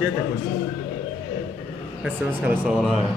جيتك بس. هسه بس خلص ورايا.